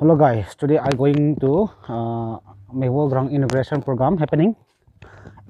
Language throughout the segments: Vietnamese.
Hello guys, today I going to uh, Mewo Ground integration program happening.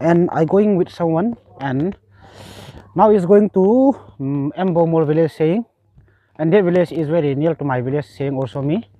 And I going with someone and now is going to um, Mbomol village saying and that village is very near to my village saying also me.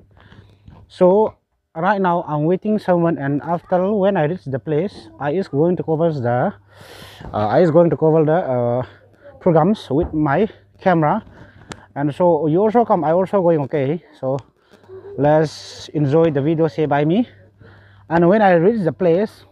So right now I'm waiting someone and after when I reach the place I is going to cover the uh, I is going to cover the uh, programs with my camera. And so you also come I also going okay? So let's enjoy the video say by me. And when I reach the place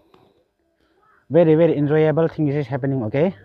very very enjoyable thing is happening okay?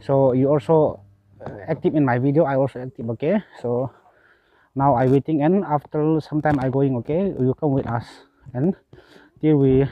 So you also uh, active in my video I also active okay? So now I waiting and after some time I going okay? You come with us. And till we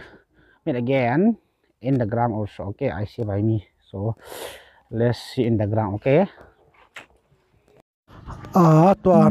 meet again in the ground also okay? I see by me. So let's see in the ground okay à tua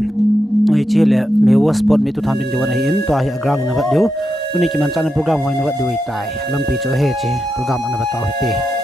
ai chia lệ mê wo sport mi tu tham bin diwan ai in, tua hi agram na wat diu. Tu ni ki man chan program hoi na wat diu tai. Lam pi cho he che program an ba tau hi te.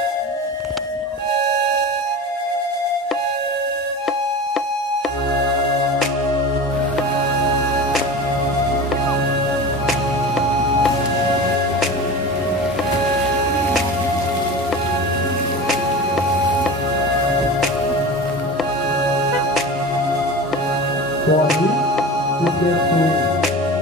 pode e que é tudo.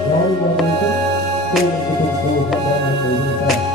Não igualmente, todo que pensou vai dar na mesma casa.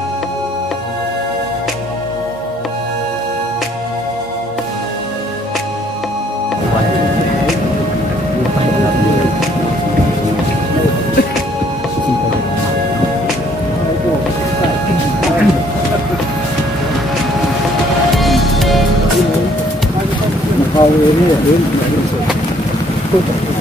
Hallelujah.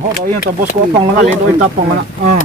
Rodayan tak bos kau pang lengan ledo tak pang mana? Ah,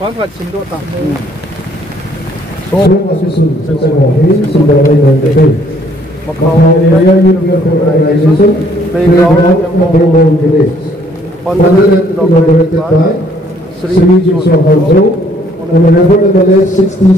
pangkat sindo tak. Soalnya masih sudah terkawal, sudah lain dan terkawal. Organization, playground number Sri 60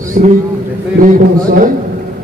Sri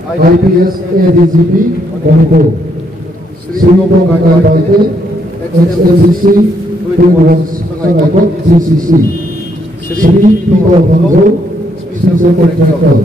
IPS ADGP, Sri Baite, XLCC, Primos Sangakot, TCC. Sri Piko Bongo, Special Contractor.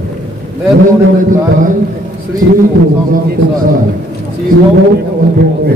Member number five, Sri Piko Song Tensai, CEO of Bongo.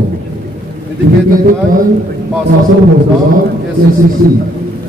Indicated by Pasal Bozal, SCC.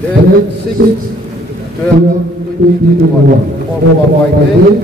Date 6, 12, 2021. Over by Presiden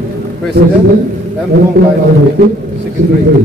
President, M. Mongkai Olympic, Secretary.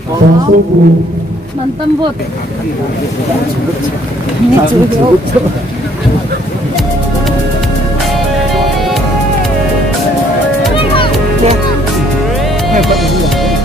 Terima kasih mantan bot. Ini juga hebat ini ya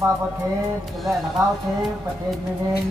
ปาประเทศและนะครัเทศประเทศเมเน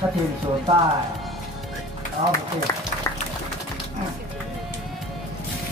กระถิ่นสวนใต้เอาประเทศ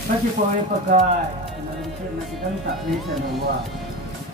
นักจิปอยปากายนักจินักจิตันตะนิเสนว่า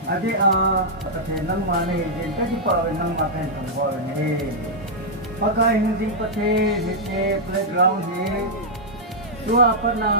Adi a patatin ng mani din kasi pa ng matin ng ball ni. Pagka hindi pati hindi playground ni. Tuwa pa na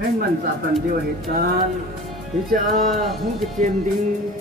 ngayon man sa pandiyo hitan. Ito a hong kitin ding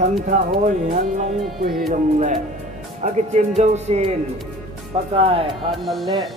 tham tha hôi hắn long quỳ đồng lệ. A cái chim dâu xin bắt cài hạt mà lệ.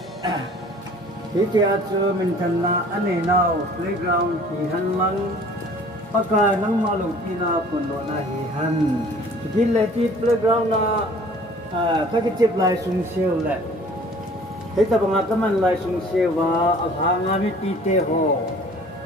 Khi kia cho mình thần là anh này nào, playground thì hắn lăng bắt cài nắng mà lục đi na phần độ na thì hắn khi lệ thì playground là à các cái chip lại xuống siêu lệ. Thế ta bằng cái mình lại sung siêu và ở hàng ngàn cái tê hồ.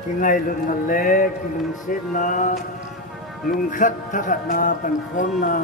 Cái ngày lưng lệ cái lưng xếp na lung khát thắc khát na, pan khom na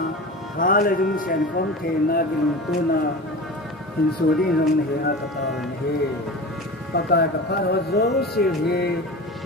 thá lê chúng sen khom thề na bình tu na. Hình số đi rong này ha cả ta này ta ta ta phát hoa dấu siêu hề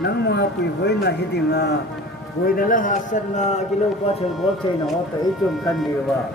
nắng mùa quỳ với na hít đi na với na là hạt sen na kilo qua chơi bó chơi nó tới chung căn điều và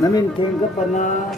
namin thêm gấp na.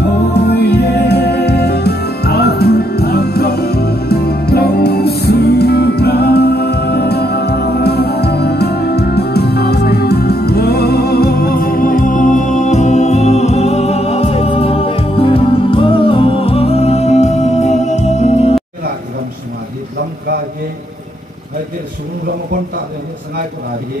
pon ta le ni sangai to ra bi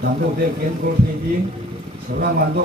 dam do de ken ko thi bi sra man do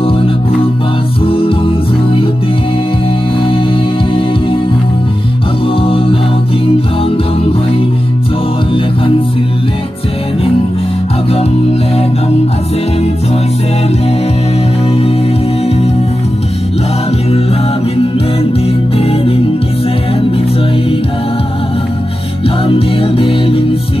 别隐瞒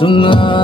tonight.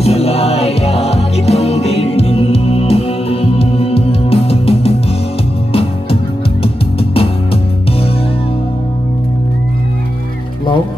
Ami salaya itong din din lâu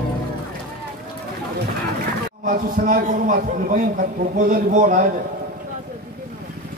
mà ai có mà chú bằng em cắt proposal đi bộ lại đấy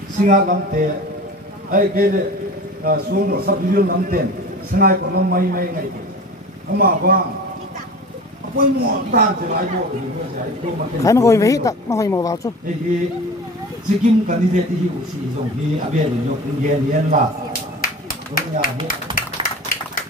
sinh ai làm thế ai cái đấy xuống rồi sắp đi làm thế sang ai có làm mấy mấy ngày không mà qua quay mua tan thì lại bộ thì nó sẽ có mà cái Thấy nó ngồi vĩ, nó ngồi màu vào chút. thì Sikkim candidate hi u si zong hi abe le yok in gen yen la ko nya hi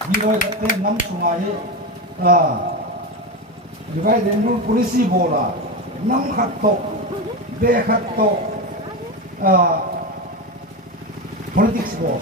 ni roi te nam sunga hi a divai den nu policy bola nam khat to de khat to a politics bo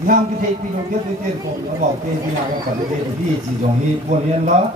so ni ei pe ni Sikkim candidate ni tam ta te te khom ting ting ngam cái thế thì nó biết cái tiền la nó bảo tiền thì nào nó phải để đi chỉ giống như buôn yên đó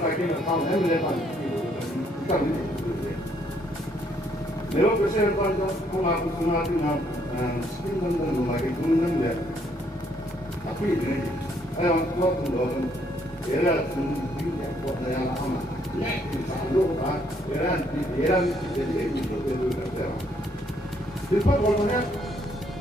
발견은 다음 해밀레만 일단 내가 글쎄는 빠져 통하고 전화하지 난 스킨 정도는 음악에 굽는데 나쁘게 되네 아야 그만큼 너는 얘랑 듣는 분이 없고 내가 아마 잘로구나 얘랑 얘랑 이제 이렇게 되더라고요 일반 걸면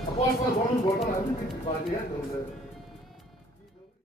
아빠 아빠 걸면 걸면 아주 기쁘게 해야 되는데